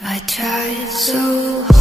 I tried so hard